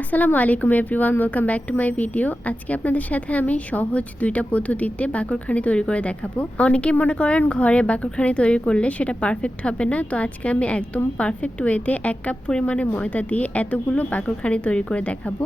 আসসালামু আলাইকুম everyone welcome back to my video আজকে আপনাদের সাথে আমি সহজ দুইটা পদ্ধতিতে বাকরখানি তৈরি করে দেখাবো। অনেকেই মনে করেন ঘরে বাকরখানি তৈরি করলে সেটা পারফেক্ট হবে না। তো আজকে আমি একদম পারফেক্ট ওয়েতে এক কাপ পরিমাণে ময়দা দিয়ে এতগুলো বাকরখানি তৈরি করে দেখাবো।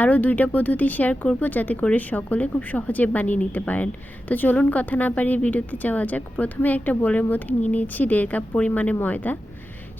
আরও দুইটা পদ্ধতি শেয়ার করব যাতে করে সকলে খুব সহজে বানিয়ে নিতে পারেন। তো চলুন কথা না পারিয়ে ভিডিওতে যাওয়া যাক। প্রথমে একটা বোলের মধ্যে নিয়ে নিয়েছি দেড় কাপ পরিমাণে ময়দা।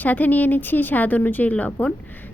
সাথে নিয়ে নিচ্ছি স্বাদ অনুযায়ী লবণ।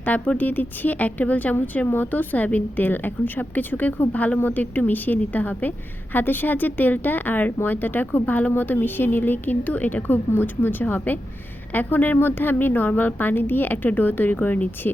তারপর দিয়ে দিচ্ছি এক টেবিল চামচের মতো সয়াবিন তেল। এখন সব কিছুকে খুব ভালো মতো একটু মিশিয়ে নিতে হবে। হাতের সাহায্যে তেলটা আর ময়দাটা খুব ভালো মতো মিশিয়ে নিলেই কিন্তু এটা খুব মুচমুচে হবে। এখন এর মধ্যে আমি নর্মাল পানি দিয়ে একটা ডো তৈরি করে নিচ্ছি।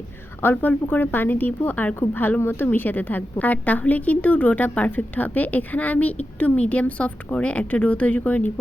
অল্প অল্প করে পানি দিব আর খুব ভালো মতো মিশাতে থাকব। আর তাহলে কিন্তু ডোটা পারফেক্ট হবে। এখানে আমি একটু মিডিয়াম সফট করে একটা ডো তৈরি করে নিব।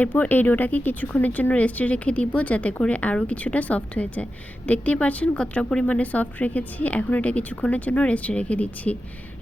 এরপর এই ডোটাকে কিছুক্ষণের জন্য রেস্টে রেখে দিব যাতে করে আরও কিছুটা সফট হয়ে যায়। দেখতেই পাচ্ছেন কতটা পরিমাণে সফট রেখেছি। এখন এটা কিছুক্ষণের জন্য রেস্টে রেখে দিচ্ছি।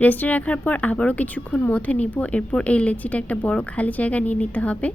রেস্টে রাখার পর আবারও কিছুক্ষণ মথে নিব। এরপর এই লেচিটা একটা বড় খালি জায়গা নিয়ে নিতে হবে।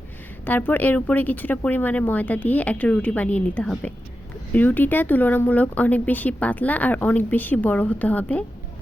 তারপর এর উপরে কিছুটা পরিমাণে ময়দা দিয়ে একটা রুটি বানিয়ে নিতে হবে। রুটিটা তুলনামূলক অনেক বেশি পাতলা আর অনেক বেশি বড় হতে হবে।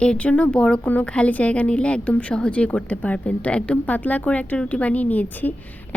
এর জন্য বড় কোনো খালি জায়গা নিলে একদম সহজেই করতে পারবেন। তো একদম পাতলা করে একটা রুটি বানিয়ে নিয়েছি।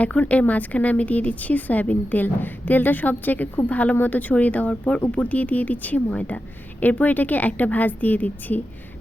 এখন এর মাঝখানে আমি দিয়ে দিচ্ছি সয়াবিন তেল। তেলটা সব জায়গায় খুব ভালো মতো ছড়িয়ে দেওয়ার পর উপর দিয়ে দিয়ে দিচ্ছি ময়দা। এরপর এটাকে একটা ভাঁজ দিয়ে দিচ্ছি।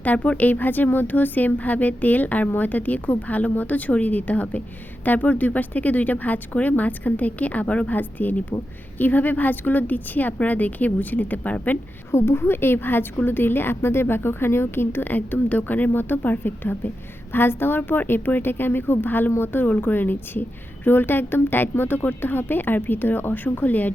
তারপর এই ভাজের মধ্যেও সেমভাবে তেল আর ময়দা দিয়ে খুব ভালো মতো ছড়িয়ে দিতে হবে। তারপর দুই পাশ থেকে দুইটা ভাঁজ করে মাঝখান থেকে আবারও ভাজ দিয়ে নিব। কীভাবে ভাজগুলো দিচ্ছি আপনারা দেখে বুঝে নিতে পারবেন। হুবহু এই ভাঁজগুলো দিলে আপনাদের বাকরখানেও কিন্তু একদম দোকানের মতো পারফেক্ট হবে। ভাজ দেওয়ার পর এরপর এটাকে আমি খুব ভালো মতো রোল করে নিচ্ছি। রোলটা একদম টাইট মতো করতে হবে আর ভিতরে অসংখ্য লেয়ার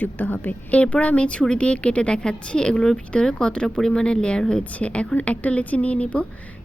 যুক্ত হবে। এরপর আমি ছুরি দিয়ে কেটে দেখাচ্ছি এগুলোর ভিতরে কতটা পরিমাণে লেয়ার হয়েছে। এখন একটা লেচি নিয়ে নিব।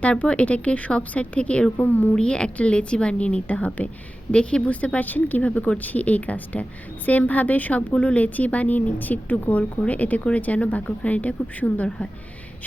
তারপর এটাকে সব সাইড থেকে এরকম মুড়িয়ে একটা লেচি বানিয়ে নিতে হবে। দেখে বুঝতে পারছেন কীভাবে করছি এই কাজটা? সেমভাবে সবগুলো লেচি বানিয়ে নিচ্ছি একটু গোল করে, এতে করে যেন বাকরখানিটা খুব সুন্দর হয়।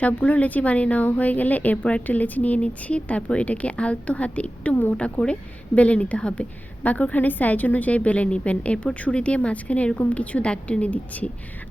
সবগুলো লেচি বানিয়ে নেওয়া হয়ে গেলে এরপর একটা লেচি নিয়ে নিচ্ছি, তারপর এটাকে আলতো হাতে একটু মোটা করে বেলে নিতে হবে। বাকরখানের সাইজ অনুযায়ী বেলে নেবেন। এরপর ছুরি দিয়ে মাঝখানে এরকম কিছু দাগ টেনে দিচ্ছি।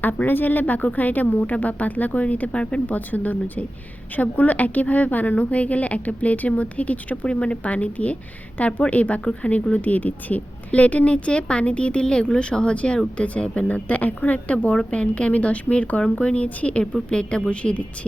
আপনারা চাইলে বাকরখানিটা মোটা বা পাতলা করে নিতে পারবেন পছন্দ অনুযায়ী। সবগুলো একইভাবে বানানো হয়ে গেলে একটা প্লেটের মধ্যে কিছুটা পরিমাণে পানি দিয়ে তারপর এই বাকরখানিগুলো দিয়ে দিচ্ছি। প্লেটের নিচে পানি দিয়ে দিলে এগুলো সহজে আর উঠতে চাইবে না। তো এখন একটা বড় প্যানকে আমি দশ মিনিট গরম করে নিয়েছি, এরপর প্লেটটা বসিয়ে দিচ্ছি।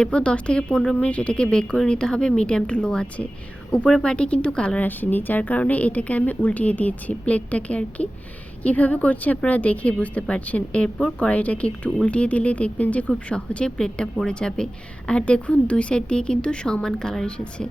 এরপর দশ থেকে পনেরো মিনিট এটাকে বেক করে নিতে হবে মিডিয়াম টু লো আছে। উপরে পাটি কিন্তু কালার আসেনি, যার কারণে এটাকে আমি উল্টিয়ে দিয়েছি। প্লেটটাকে আর কি। কীভাবে করছে আপনারা দেখেই বুঝতে পারছেন। এরপর কড়াইটাকে একটু উল্টিয়ে দিলে দেখবেন যে খুব সহজেই প্লেটটা পড়ে যাবে। আর দেখুন, দুই সাইড দিয়ে কিন্তু সমান কালার এসেছে।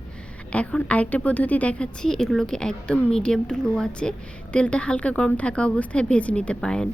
এখন আরেকটা পদ্ধতি দেখাচ্ছি। এগুলোকে একদম মিডিয়াম টু লো আছে তেলটা হালকা গরম থাকা অবস্থায় ভেজে নিতে পারেন।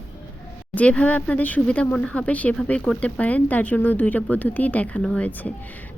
যেভাবে আপনাদের সুবিধা মনে হবে সেভাবেই করতে পারেন। তার জন্য দুইটা পদ্ধতিই দেখানো হয়েছে।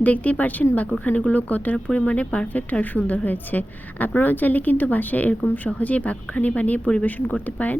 দেখতেই পাচ্ছেন বাকরখানিগুলো কতটা পরিমাণে পারফেক্ট আর সুন্দর হয়েছে। আপনারাও চাইলে কিন্তু বাসায় এরকম সহজেই বাকরখানি বানিয়ে পরিবেশন করতে পারেন।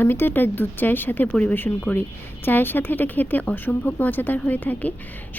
আমি তো এটা দুধ চায়ের সাথে পরিবেশন করি। চায়ের সাথে এটা খেতে অসম্ভব মজাদার হয়ে থাকে।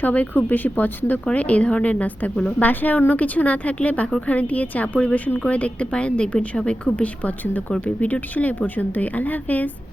সবাই খুব বেশি পছন্দ করে এ ধরনের নাস্তাগুলো। বাসায় অন্য কিছু না থাকলে বাকরখানি দিয়ে চা পরিবেশন করে দেখতে পারেন। দেখবেন সবাই খুব বেশি পছন্দ করবে। ভিডিওটি ছিল এ পর্যন্তই। আল্লাহ হাফেজ।